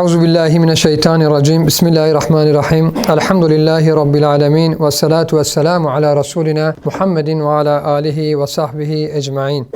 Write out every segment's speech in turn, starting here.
Euzu billahi mineşşeytanirracim. Bismillahirrahmanirrahim. Elhamdülillahi rabbil alamin ve salatu vesselamu ala rasulina Muhammedin ve ala alihi ve sahbihi ecmaîn.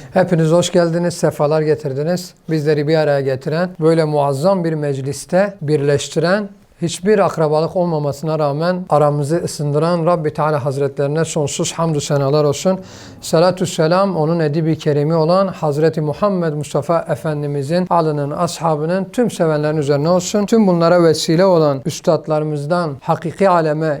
Hepiniz hoş geldiniz, sefalar getirdiniz. Bizleri bir araya getiren, böyle muazzam bir mecliste birleştiren, hiçbir akrabalık olmamasına rağmen aramızı ısındıran Rabbi Teala Hazretlerine sonsuz hamdü senalar olsun. Salatü selam onun edibi kerimi olan Hazreti Muhammed Mustafa Efendimizin alının, ashabının tüm sevenlerin üzerine olsun. Tüm bunlara vesile olan üstadlarımızdan hakiki aleme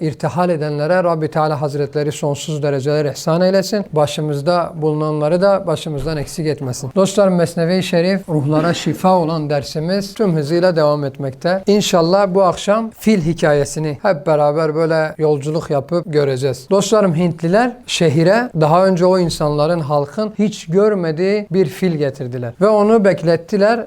irtihal edenlere Rabbi Teala Hazretleri sonsuz dereceler ihsan eylesin. Başımızda bulunanları da başımızdan eksik etmesin. Dostlarım Mesnevi Şerif ruhlara şifa olan dersimiz tüm hızıyla devam etmekte. İnşallah bu akşam fil hikayesini hep beraber böyle yolculuk yapıp göreceğiz. Dostlarım Hintliler şehire daha önce o insanların halkın hiç görmediği bir fil getirdiler. Ve onu beklettiler.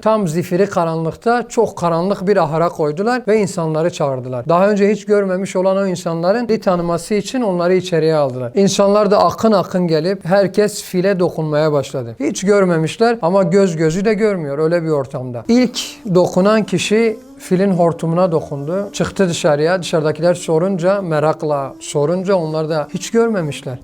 Tam zifiri karanlıkta çok karanlık bir ahıra koydular ve insanları çağırdılar. Daha önce hiç görmemiş olan o insanların bir tanıması için onları içeriye aldılar. İnsanlar da akın akın gelip herkes file dokunmaya başladı. Hiç görmemişler ama göz gözü de görmüyor öyle bir ortamda. İlk dokunan kişi filin hortumuna dokundu. Çıktı dışarıya. Dışarıdakiler sorunca, merakla sorunca onlar da hiç görmemişler.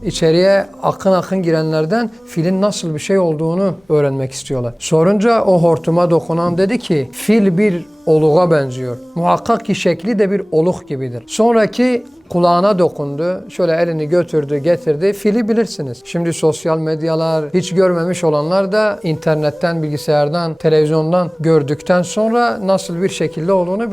İçeriye akın akın girenlerden filin nasıl bir şey olduğunu öğrenmek istiyorlar. Sorunca o hortuma dokunan dedi ki fil bir oluğa benziyor. Muhakkak ki şekli de bir oluk gibidir. Sonraki kulağına dokundu. Şöyle elini götürdü, getirdi. Fili bilirsiniz. Şimdi sosyal medyalar hiç görmemiş olanlar da internetten, bilgisayardan, televizyondan gördükten sonra nasıl bir şekilde olduğunu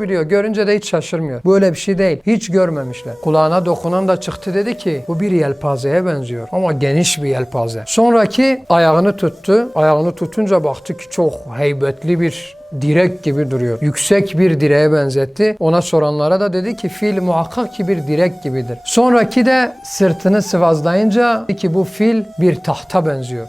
biliyor. Görünce de hiç şaşırmıyor. Böyle bir şey değil. Hiç görmemişler. Kulağına dokunan da çıktı dedi ki bu bir yelpazeye benziyor. Ama geniş bir yelpaze. Sonraki ayağını tuttu. Ayağını tutunca baktı ki çok heybetli bir direk gibi duruyor. Yüksek bir direğe benzetti. Ona soranlara da dedi ki fil muhakkak ki bir direk gibidir. Sonraki de sırtını sıvazlayınca ki bu fil bir tahta benziyor.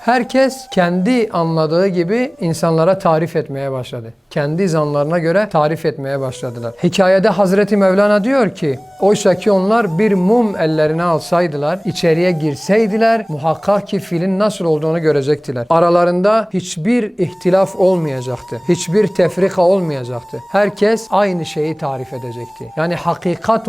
Herkes kendi anladığı gibi insanlara tarif etmeye başladı. Kendi zanlarına göre tarif etmeye başladılar. Hikayede Hazreti Mevlana diyor ki oysa ki onlar bir mum ellerine alsaydılar, içeriye girseydiler muhakkak ki filin nasıl olduğunu görecektiler. Aralarında hiçbir ihtilaf olmayacaktı. Hiçbir tefrika olmayacaktı. Herkes aynı şeyi tarif edecekti. Yani hakikat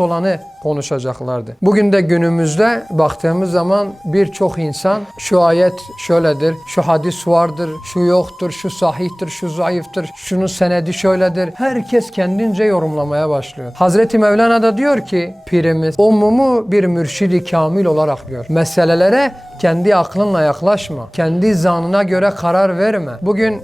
olanı konuşacaklardı. Bugün de günümüzde baktığımız zaman birçok insan şu ayet şöyledir, şu hadis vardır, şu yoktur, şu sahihtir, şu zayıftır, şunun senedi şöyledir. Herkes kendince yorumlamaya başlıyor. Hazreti Mevlana da diyor ki pirimiz o mumu bir mürşidi kamil olarak gör. Meselelere kendi aklınla yaklaşma. Kendi zanına göre karar verme. Bugün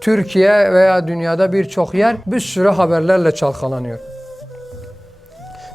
Türkiye veya dünyada birçok yer bir sürü haberlerle çalkalanıyor.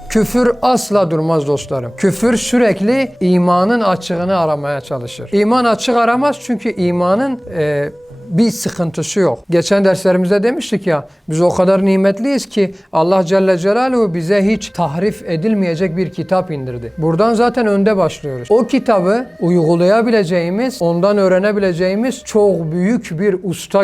Küfür asla durmaz dostlarım. Küfür sürekli imanın açığını aramaya çalışır. İman açık aramaz çünkü imanın e, bir sıkıntısı yok. Geçen derslerimizde demiştik ya biz o kadar nimetliyiz ki Allah Celle Celaluhu bize hiç tahrif edilmeyecek bir kitap indirdi. Buradan zaten önde başlıyoruz. O kitabı uygulayabileceğimiz, ondan öğrenebileceğimiz çok büyük bir usta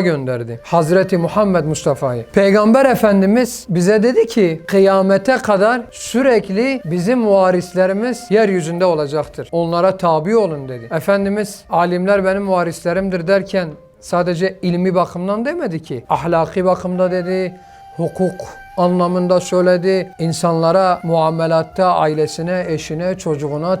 gönderdi. Hazreti Muhammed Mustafa'yı. Peygamber Efendimiz bize dedi ki kıyamete kadar sürekli bizim varislerimiz yeryüzünde olacaktır. Onlara tabi olun dedi. Efendimiz alimler benim varislerimdir derken sadece ilmi bakımdan demedi ki. Ahlaki bakımda dedi, hukuk anlamında söyledi. İnsanlara muamelatta ailesine, eşine, çocuğuna,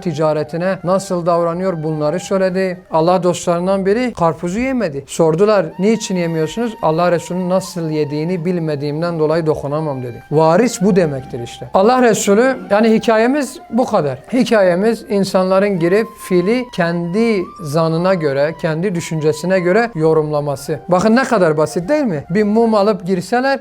ticaretine nasıl davranıyor bunları söyledi. Allah dostlarından biri karpuzu yemedi. Sordular niçin yemiyorsunuz? Allah Resulü'nün nasıl yediğini bilmediğimden dolayı dokunamam dedi. Varis bu demektir işte. Allah Resulü yani hikayemiz bu kadar. Hikayemiz insanların girip fili kendi zanına göre, kendi düşüncesine göre yorumlaması. Bakın ne kadar basit değil mi? Bir mum alıp girseler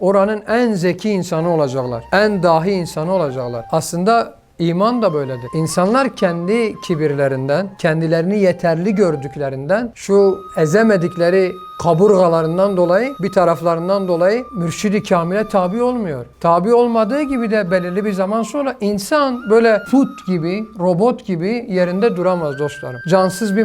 oranın en zeki insanı olacaklar. En dahi insanı olacaklar. Aslında İman da böyledir. İnsanlar kendi kibirlerinden, kendilerini yeterli gördüklerinden, şu ezemedikleri kaburgalarından dolayı, bir taraflarından dolayı mürşidi kamile tabi olmuyor. Tabi olmadığı gibi de belirli bir zaman sonra insan böyle put gibi, robot gibi yerinde duramaz dostlarım. Cansız bir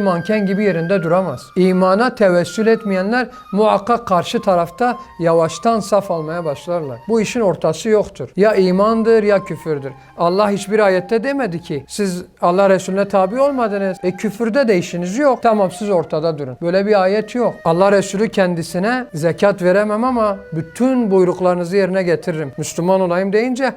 manken gibi yerinde duramaz. İmana tevessül etmeyenler muhakkak karşı tarafta yavaştan saf almaya başlarlar. Bu işin ortası yoktur. Ya imandır ya küfürdür. Allah hiçbir ayette demedi ki siz Allah Resulüne tabi olmadınız. E küfürde de işiniz yok. Tamam siz ortada durun. Böyle bir ayet yok. Allah Resulü kendisine zekat veremem ama bütün buyruklarınızı yerine getiririm. Müslüman olayım deyince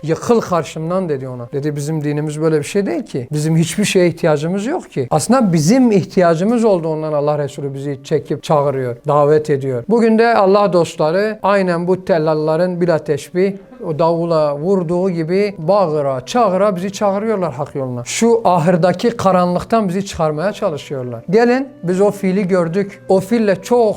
yıkıl karşımdan dedi ona. Dedi bizim dinimiz böyle bir şey değil ki. Bizim hiçbir şeye ihtiyacımız yok ki. Aslında bizim ihtiyacımız olduğundan Allah Resulü bizi çekip çağırıyor, davet ediyor. Bugün de Allah dostları aynen bu tellalların bila teşbih o davula vurduğu gibi bağıra, çağıra bizi çağırıyorlar hak yoluna. Şu ahırdaki karanlıktan bizi çıkarmaya çalışıyorlar. Gelin biz o fili gördük. O fille çok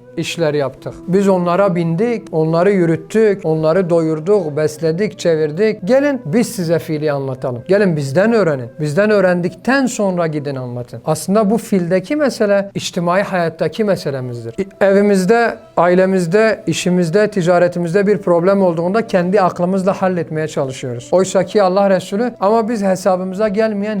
işler yaptık. Biz onlara bindik, onları yürüttük, onları doyurduk, besledik, çevirdik. Gelin biz size fiili anlatalım. Gelin bizden öğrenin. Bizden öğrendikten sonra gidin anlatın. Aslında bu fildeki mesele içtimai hayattaki meselemizdir. Evimizde, ailemizde, işimizde, ticaretimizde bir problem olduğunda kendi aklımızla halletmeye çalışıyoruz. Oysa ki Allah Resulü ama biz hesabımıza gelmeyen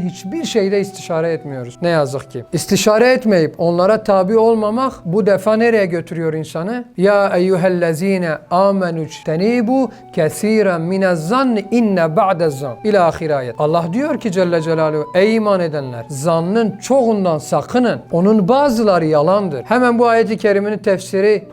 hiçbir şeyde istişare etmiyoruz. Ne yazık ki. İstişare etmeyip onlara tabi olmamak bu defa nereye götürüyor insanı? Ya eyyühellezine amenü tenibu kesiren minez zanni inne ba'dez zan. İla ahir ayet. Allah diyor ki Celle Celaluhu ey iman edenler zannın çoğundan sakının. Onun bazıları yalandır. Hemen bu ayeti kerimenin tefsiri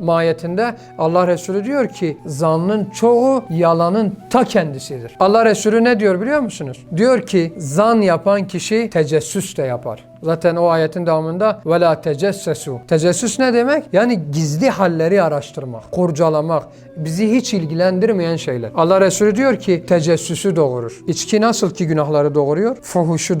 mahiyetinde Allah Resulü diyor ki zannın çoğu yalanın ta kendisidir. Allah Resulü ne diyor biliyor musunuz? Diyor ki zan yapan kişi tecessüs de yapar. Zaten o ayetin devamında ve la tecessesu. Tecessüs ne demek? Yani gizli halleri araştırmak, kurcalamak, bizi hiç ilgilendirmeyen şeyler. Allah Resulü diyor ki tecessüsü doğurur. İçki nasıl ki günahları doğuruyor? Fuhuşu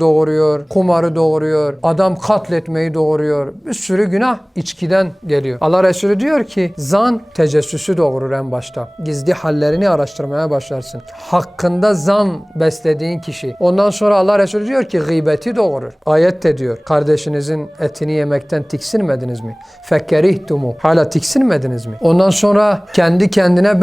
doğuruyor, kumarı doğuruyor, adam katletmeyi doğuruyor. Bir sürü günah içkiden geliyor. Allah Resulü diyor ki zan tecessüsü doğurur en başta. Gizli hallerini araştırmaya başlarsın. Hakkında zan beslediğin kişi. Ondan sonra Allah Resulü diyor ki gıybeti doğurur. Ayet de diyor. Kardeşinizin etini yemekten tiksinmediniz mi? Fekkerihtumu. Hala tiksinmediniz mi? Ondan sonra kendi kendine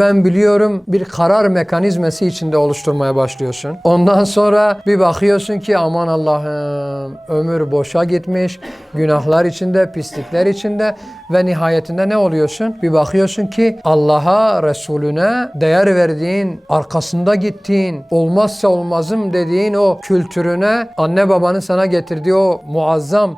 ben biliyorum bir karar mekanizması içinde oluşturmaya başlıyorsun. Ondan sonra bir bakıyorsun ki aman Allah'ım ömür boşa gitmiş. Günahlar içinde, pislikler içinde ve nihayetinde ne oluyorsun? Bir bakıyorsun ki Allah'a, Resulüne değer verdiğin, arkasında gittiğin, olmazsa olmazım dediğin o kültürüne, anne babanın sana getirdiği o muazzam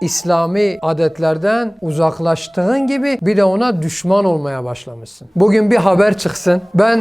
İslami adetlerden uzaklaştığın gibi bir de ona düşman olmaya başlamışsın. Bugün bir haber çıksın. Ben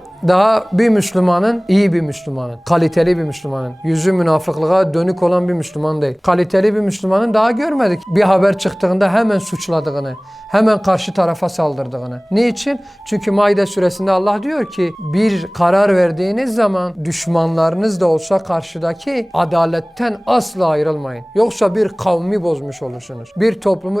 daha bir Müslümanın, iyi bir Müslümanın, kaliteli bir Müslümanın, yüzü münafıklığa dönük olan bir Müslüman değil. Kaliteli bir Müslümanın daha görmedik. Bir haber çıktığında hemen suçladığını, hemen karşı tarafa saldırdığını. Niçin? Çünkü Maide suresinde Allah diyor ki bir karar verdiğiniz zaman düşmanlarınız da olsa karşıdaki adaletten asla ayrılmayın. Yoksa bir kavmi bozmuş olursunuz. Bir toplumu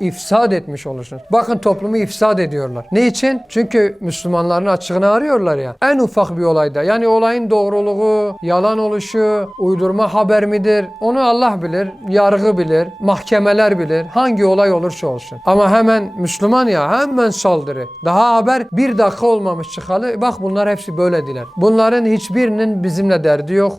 ifsad etmiş olursunuz. Bakın toplumu ifsad ediyorlar. Niçin? Çünkü Müslümanların açığını arıyorlar ya. En ufak bir olayda. Yani olayın doğruluğu, yalan oluşu, uydurma haber midir? Onu Allah bilir, yargı bilir, mahkemeler bilir. Hangi olay olursa olsun. Ama hemen Müslüman ya hemen saldırı. Daha haber bir dakika olmamış çıkalı. Bak bunlar hepsi böylediler. Bunların hiçbirinin bizimle derdi yok.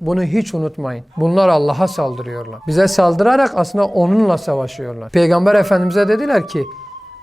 Bunu hiç unutmayın. Bunlar Allah'a saldırıyorlar. Bize saldırarak aslında onunla savaşıyorlar. Peygamber Efendimiz'e dediler ki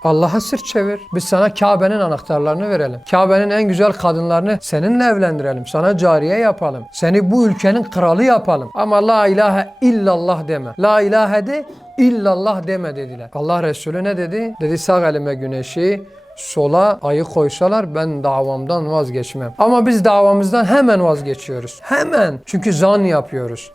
Allah'a sırt çevir. Biz sana Kabe'nin anahtarlarını verelim. Kabe'nin en güzel kadınlarını seninle evlendirelim. Sana cariye yapalım. Seni bu ülkenin kralı yapalım. Ama la ilahe illallah deme. La ilahe de illallah deme dediler. Allah Resulü ne dedi? Dedi sağ elime güneşi, sola ayı koysalar ben davamdan vazgeçmem. Ama biz davamızdan hemen vazgeçiyoruz. Hemen. Çünkü zan yapıyoruz.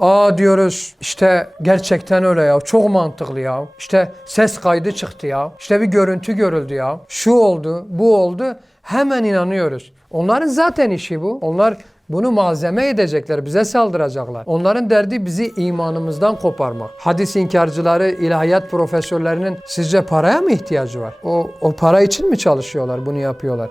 Aa diyoruz işte gerçekten öyle ya. Çok mantıklı ya. İşte ses kaydı çıktı ya. İşte bir görüntü görüldü ya. Şu oldu, bu oldu. Hemen inanıyoruz. Onların zaten işi bu. Onlar bunu malzeme edecekler, bize saldıracaklar. Onların derdi bizi imanımızdan koparmak. Hadis inkarcıları, ilahiyat profesörlerinin sizce paraya mı ihtiyacı var? O, o para için mi çalışıyorlar, bunu yapıyorlar?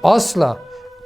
Asla.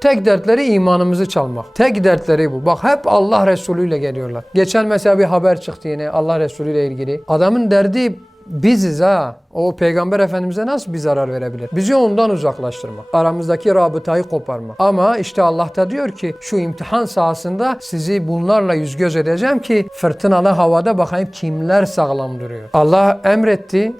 Tek dertleri imanımızı çalmak. Tek dertleri bu. Bak hep Allah Resulü ile geliyorlar. Geçen mesela bir haber çıktı yine Allah Resulü ile ilgili. Adamın derdi biziz ha. O peygamber efendimize nasıl bir zarar verebilir? Bizi ondan uzaklaştırmak. Aramızdaki rabıtayı koparmak. Ama işte Allah da diyor ki şu imtihan sahasında sizi bunlarla yüz göz edeceğim ki fırtınalı havada bakayım kimler sağlam duruyor. Allah emretti.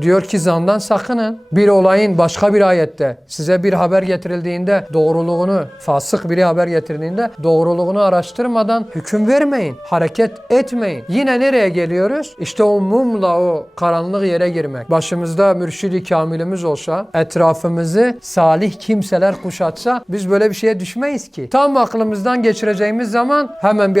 Diyor ki zandan sakının. Bir olayın başka bir ayette size bir haber getirildiğinde doğruluğunu, fasık biri haber getirildiğinde doğruluğunu araştırmadan hüküm vermeyin. Hareket etmeyin. Yine nereye geliyoruz? İşte o mumla o karanlık yere girmek. Başımıza yanımızda mürşidi kamilimiz olsa, etrafımızı salih kimseler kuşatsa biz böyle bir şeye düşmeyiz ki. Tam aklımızdan geçireceğimiz zaman hemen bir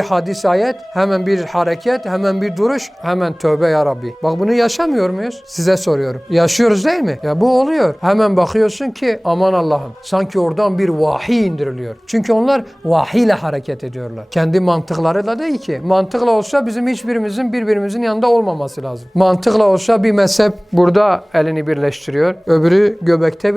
hadis ayet, hemen bir hareket, hemen bir duruş, hemen tövbe ya Rabbi. Bak bunu yaşamıyor muyuz? Size soruyorum. Yaşıyoruz değil mi? Ya bu oluyor. Hemen bakıyorsun ki aman Allah'ım sanki oradan bir vahiy indiriliyor. Çünkü onlar vahiy ile hareket ediyorlar. Kendi mantıklarıyla değil ki. Mantıkla olsa bizim hiçbirimizin birbirimizin yanında olmaması lazım. Mantıkla olsa bir mezhep burada elini birleştiriyor. Öbürü göbekte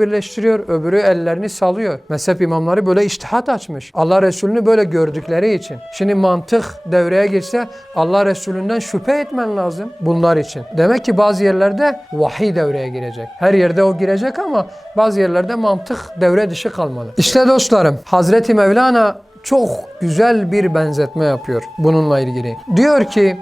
birleştiriyor. Öbürü ellerini salıyor. Mezhep imamları böyle iştihat açmış. Allah Resulü'nü böyle gördükleri için. Şimdi mantık devreye girse Allah Resulü'nden şüphe etmen lazım bunlar için. Demek ki bazı yerlerde vahiy devreye girecek. Her yerde o girecek ama bazı yerlerde mantık devre dışı kalmalı. İşte dostlarım Hazreti Mevlana çok güzel bir benzetme yapıyor bununla ilgili. Diyor ki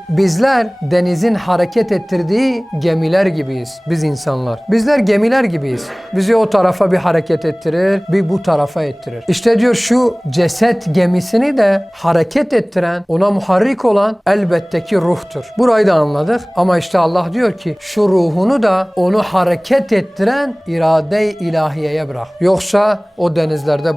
bizler denizin hareket ettirdiği gemiler gibiyiz biz insanlar. Bizler gemiler gibiyiz. Bizi o tarafa bir hareket ettirir, bir bu tarafa ettirir. İşte diyor şu ceset gemisini de hareket ettiren, ona muharrik olan elbette ki ruhtur. Burayı da anladık ama işte Allah diyor ki şu ruhunu da onu hareket ettiren irade-i ilahiyeye bırak. Yoksa o denizlerde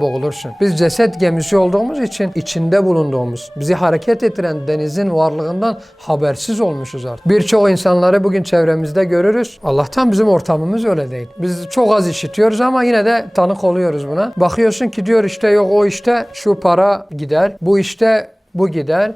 boğulursun. Biz ceset gemisi olduğumuz için içinde bulunduğumuz, bizi hareket ettiren denizin varlığından habersiz olmuşuz artık. Birçok insanları bugün çevremizde görürüz. Allah'tan bizim ortamımız öyle değil. Biz çok az işitiyoruz ama yine de tanık oluyoruz buna. Bakıyorsun ki diyor işte yok o işte şu para gider, bu işte bu gider.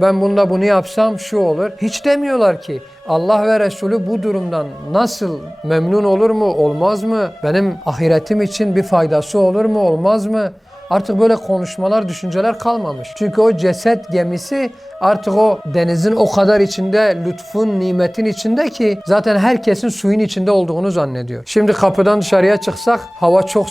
Ben bunda bunu yapsam şu olur. Hiç demiyorlar ki Allah ve Resulü bu durumdan nasıl memnun olur mu, olmaz mı? Benim ahiretim için bir faydası olur mu, olmaz mı? Artık böyle konuşmalar, düşünceler kalmamış. Çünkü o ceset gemisi artık o denizin o kadar içinde, lütfun, nimetin içinde ki zaten herkesin suyun içinde olduğunu zannediyor. Şimdi kapıdan dışarıya çıksak hava çok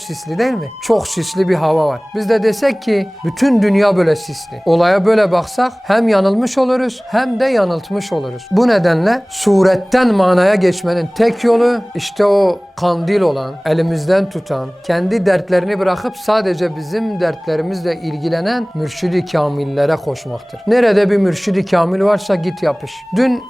sisli değil mi? Çok sisli bir hava var. Biz de desek ki bütün dünya böyle sisli. Olaya böyle baksak hem yanılmış oluruz hem de yanıltmış oluruz. Bu nedenle suretten manaya geçmenin tek yolu işte o kandil olan, elimizden tutan, kendi dertlerini bırakıp sadece bizim dertlerimizle ilgilenen mürşidi kamillere koşmaktır. Nerede bir mürşidi kamil varsa git yapış. Dün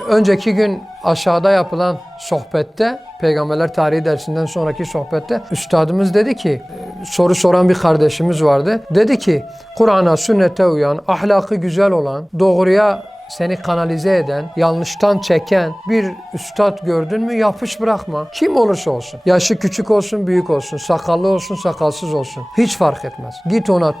önceki gün aşağıda yapılan sohbette Peygamberler Tarihi dersinden sonraki sohbette üstadımız dedi ki e, soru soran bir kardeşimiz vardı. Dedi ki Kur'an'a sünnete uyan, ahlakı güzel olan, doğruya seni kanalize eden, yanlıştan çeken bir üstad gördün mü yapış bırakma. Kim olursa olsun. Yaşı küçük olsun, büyük olsun, sakallı olsun, sakalsız olsun. Hiç fark etmez. Git ona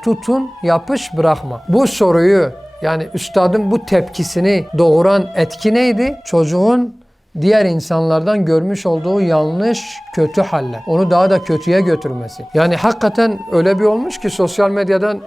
tutun, yapış bırakma. Bu soruyu yani üstadın bu tepkisini doğuran etki neydi? Çocuğun diğer insanlardan görmüş olduğu yanlış, kötü haller. Onu daha da kötüye götürmesi. Yani hakikaten öyle bir olmuş ki sosyal medyadan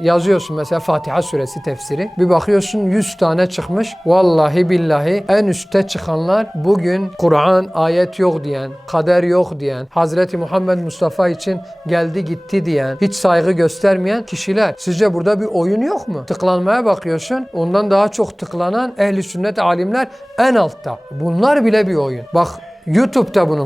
yazıyorsun mesela Fatiha suresi tefsiri. Bir bakıyorsun 100 tane çıkmış. Vallahi billahi en üste çıkanlar bugün Kur'an ayet yok diyen, kader yok diyen, Hazreti Muhammed Mustafa için geldi gitti diyen, hiç saygı göstermeyen kişiler. Sizce burada bir oyun yok mu? Tıklanmaya bakıyorsun. Ondan daha çok tıklanan ehli sünnet alimler en altta. Bunlar bile bir oyun. Bak YouTube'da bunun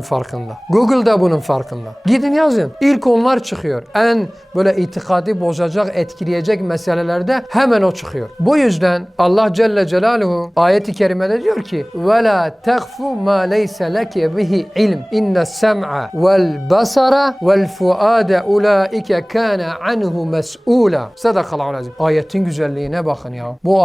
farkında. Google'da bunun farkında. Gidin yazın. İlk onlar çıkıyor. En böyle itikadi bozacak, etkileyecek meselelerde hemen o çıkıyor. Bu yüzden Allah Celle Celaluhu ayeti kerimede diyor ki وَلَا تَخْفُ مَا لَيْسَ لَكَ بِهِ ilm. اِنَّ السَّمْعَ وَالْبَصَرَ وَالْفُؤَادَ اُولَٰئِكَ كَانَ عَنْهُ مَسْئُولًا Sadakallahu azim. Ayetin güzelliğine bakın ya. Bu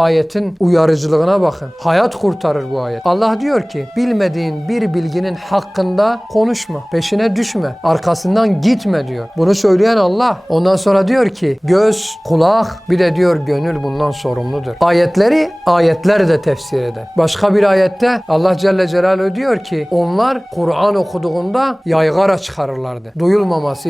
ayetin uyarıcılığına bakın. Hayat kurtarır bu ayet. Allah diyor ki bilmediğin bir bilginin hakkında konuşma. Peşine düşme. Arkasından gitme diyor. Bunu söyleyen Allah. Ondan sonra diyor ki göz, kulak bir de diyor gönül bundan sorumludur. Ayetleri ayetler de tefsir eder. Başka bir ayette Allah Celle Celaluhu diyor ki onlar Kur'an okuduğunda yaygara çıkarırlardı. Duyulmaması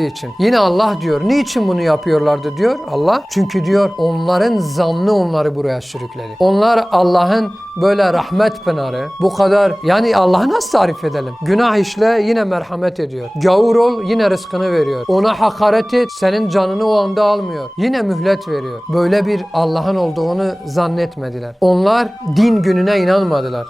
için. Yine Allah diyor niçin bunu yapıyorlardı diyor Allah. Çünkü diyor onların zannı onları buraya sürükledi. Onlar Allah'ın böyle rahmet pınarı bu kadar yani Allah'ı nasıl tarif edelim? Günah işle yine merhamet ediyor. Gavur ol yine rızkını veriyor. Ona hakaret et senin canını o anda almıyor. Yine mühlet veriyor. Böyle bir Allah'ın olduğunu zannetmediler. Onlar din gününe inanmadılar.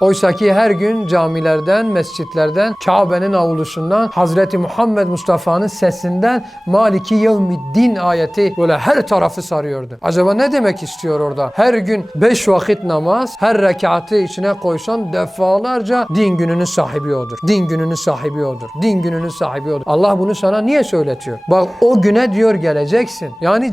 Oysa ki her gün camilerden, mescitlerden, Kabe'nin avlusundan, Hazreti Muhammed Mustafa'nın sesinden Maliki Yevmiddin ayeti böyle her tarafı sarıyordu. Acaba ne demek istiyor orada? Her gün beş vakit namaz, her rekatı içine koysan defalarca din gününün sahibi odur. Din gününün sahibi odur. Din gününün sahibi odur. Allah bunu sana niye söyletiyor? Bak o güne diyor geleceksin. Yani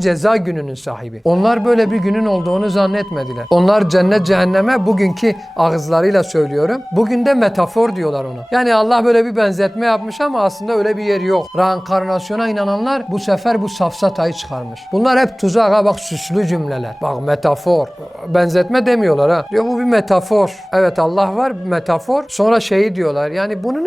ceza gününün sahibi. Onlar böyle bir günün olduğunu zannetmediler. Onlar cennet cehenneme bugünkü ağızlarıyla söylüyorum. Bugün de metafor diyorlar ona. Yani Allah böyle bir benzetme yapmış ama aslında öyle bir yer yok. Reenkarnasyona inananlar bu sefer bu safsatayı çıkarmış. Bunlar hep tuzak ha bak süslü cümleler. Bak metafor. Benzetme demiyorlar ha. Diyor bu bir metafor. Evet Allah var metafor. Sonra şeyi diyorlar. Yani bunun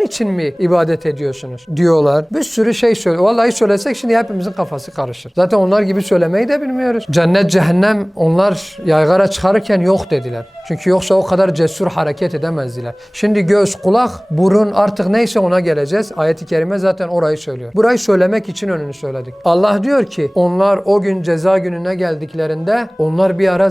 için mi ibadet ediyorsunuz? Diyorlar. Bir sürü şey söylüyor. Vallahi söylesek şimdi hepimizin kafası karışır. Zaten onlar gibi söylemeyi de bilmiyoruz. Cennet cehennem onlar yaygara çıkarırken yok dediler. Çünkü yoksa o kadar cesur hareket edemezdiler. Şimdi göz, kulak, burun artık neyse ona geleceğiz. Ayet-i kerime zaten orayı söylüyor. Burayı söylemek için önünü söyledik. Allah diyor ki onlar o gün ceza gününe geldiklerinde onlar bir ara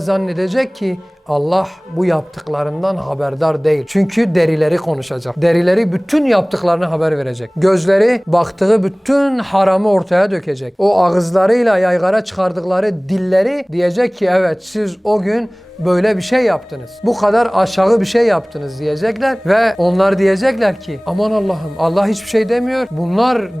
zannedecek ki Allah bu yaptıklarından haberdar değil. Çünkü derileri konuşacak. Derileri bütün yaptıklarını haber verecek. Gözleri baktığı bütün haramı ortaya dökecek. O ağızlarıyla yaygara çıkardıkları dilleri diyecek ki evet siz o gün böyle bir şey yaptınız. Bu kadar aşağı bir şey yaptınız diyecekler ve onlar diyecekler ki aman Allah'ım Allah hiçbir şey demiyor. Bunlar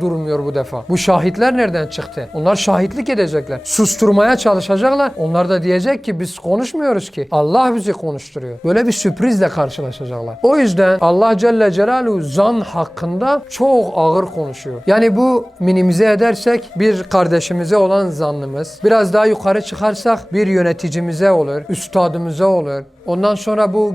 durmuyor bu defa. Bu şahitler nereden çıktı? Onlar şahitlik edecekler. Susturmaya çalışacaklar. Onlar da diyecek ki biz konuşmuyoruz ki. Allah bizi konuşturuyor. Böyle bir sürprizle karşılaşacaklar. O yüzden Allah Celle Celaluhu zan hakkında çok ağır konuşuyor. Yani bu minimize edersek bir kardeşimize olan zannımız, biraz daha yukarı çıkarsak bir yöneticimize olur, üstadımıza olur, Ondan sonra bu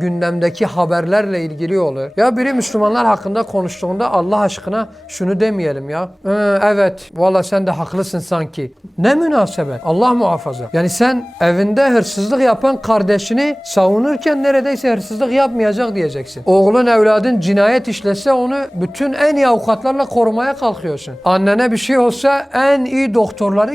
gündemdeki haberlerle ilgili olur. Ya biri Müslümanlar hakkında konuştuğunda Allah aşkına şunu demeyelim ya. "Ee, evet valla sen de haklısın sanki. Ne münasebet. Allah muhafaza. Yani sen evinde hırsızlık yapan kardeşini savunurken neredeyse hırsızlık yapmayacak diyeceksin. Oğlun evladın cinayet işlese onu bütün en iyi avukatlarla korumaya kalkıyorsun. Annene bir şey olsa en iyi doktorları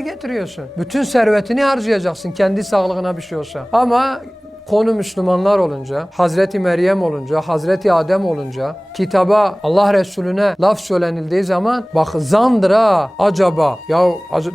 getiriyorsun. Bütün servetini harcayacaksın kendi sağlığına bir şey olsa. Ama Konu Müslümanlar olunca, Hazreti Meryem olunca, Hazreti Adem olunca, kitaba Allah Resulüne laf söylenildiği zaman bak zandır ha acaba. Ya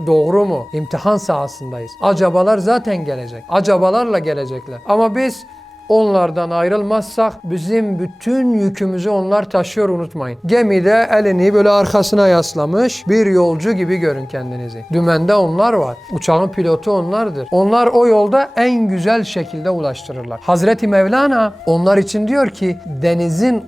doğru mu? İmtihan sahasındayız. Acabalar zaten gelecek. Acabalarla gelecekler. Ama biz Onlardan ayrılmazsak bizim bütün yükümüzü onlar taşıyor unutmayın. Gemide elini böyle arkasına yaslamış bir yolcu gibi görün kendinizi. Dümende onlar var. Uçağın pilotu onlardır. Onlar o yolda en güzel şekilde ulaştırırlar. Hazreti Mevlana onlar için diyor ki denizin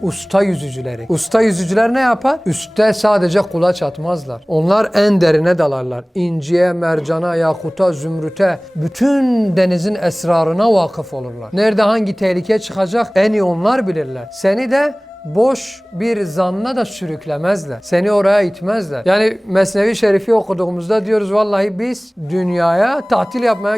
usta yüzücüleri. Usta yüzücüler ne yapar? Üste sadece kulaç atmazlar. Onlar en derine dalarlar. İnciye, mercana, yakuta, zümrüte bütün denizin esrarına vakıf olurlar. Nerede hangi tehlike çıkacak en iyi onlar bilirler. Seni de boş bir zanna da sürüklemezler. Seni oraya itmezler. Yani Mesnevi Şerif'i okuduğumuzda diyoruz vallahi biz dünyaya tatil yapmaya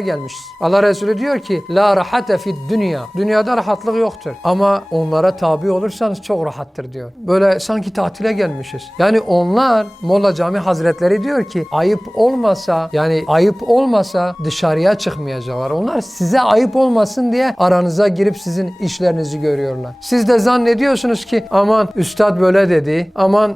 gelmişiz. Allah Resulü diyor ki la rahate fid dünya. Dünyada rahatlık yoktur. Ama onlara tabi olursanız çok rahattır diyor. Böyle sanki tatile gelmişiz. Yani onlar Molla Cami Hazretleri diyor ki ayıp olmasa yani ayıp olmasa dışarıya çıkmayacaklar. Onlar size ayıp olmasın diye aranıza girip sizin işlerinizi görüyorlar. Siz de zannediyorsunuz ki aman üstad böyle dedi. Aman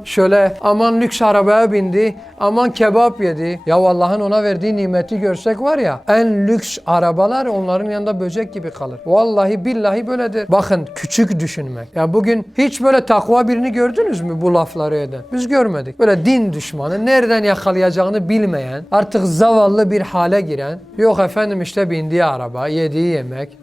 şöyle aman lüks arabaya bindi. Aman kebap yedi. Ya Allah'ın ona verdiği nimeti görsek var ya en lüks arabalar onların yanında böcek gibi kalır. Vallahi billahi böyledir. Bakın küçük düşünmek. Ya bugün hiç böyle takva birini gördünüz mü bu lafları eden? Biz görmedik. Böyle din düşmanı, nereden yakalayacağını bilmeyen, artık zavallı bir hale giren, yok efendim işte bindiği araba, yediği yemek,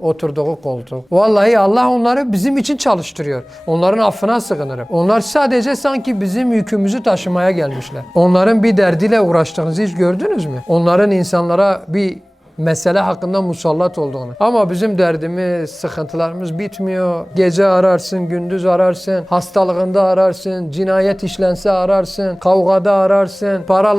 oturduğu koltuk. Vallahi Allah onları bizim için çalıştırıyor. Onların affına sığınırım. Onlar sadece sanki bizim yükümüzü taşımaya gelmişler. Onların bir derdiyle uğraştığınızı hiç gördünüz mü? Onların insanlara bir mesele hakkında musallat olduğunu. Ama bizim derdimiz, sıkıntılarımız bitmiyor. Gece ararsın, gündüz ararsın, hastalığında ararsın, cinayet işlense ararsın, kavgada ararsın, para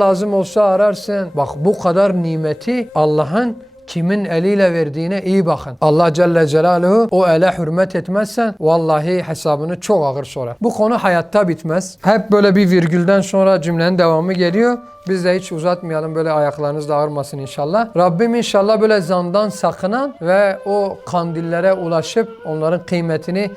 lazım olsa ararsın. Bak bu kadar nimeti Allah'ın kimin eliyle verdiğine iyi bakın. Allah Celle Celaluhu o ele hürmet etmezsen vallahi hesabını çok ağır sorar. Bu konu hayatta bitmez. Hep böyle bir virgülden sonra cümlenin devamı geliyor. Biz de hiç uzatmayalım böyle ayaklarınız da ağrımasın inşallah. Rabbim inşallah böyle zandan sakınan ve o kandillere ulaşıp onların kıymetini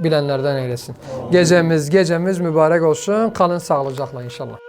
bilenlerden eylesin. Gecemiz gecemiz mübarek olsun. Kalın sağlıcakla inşallah.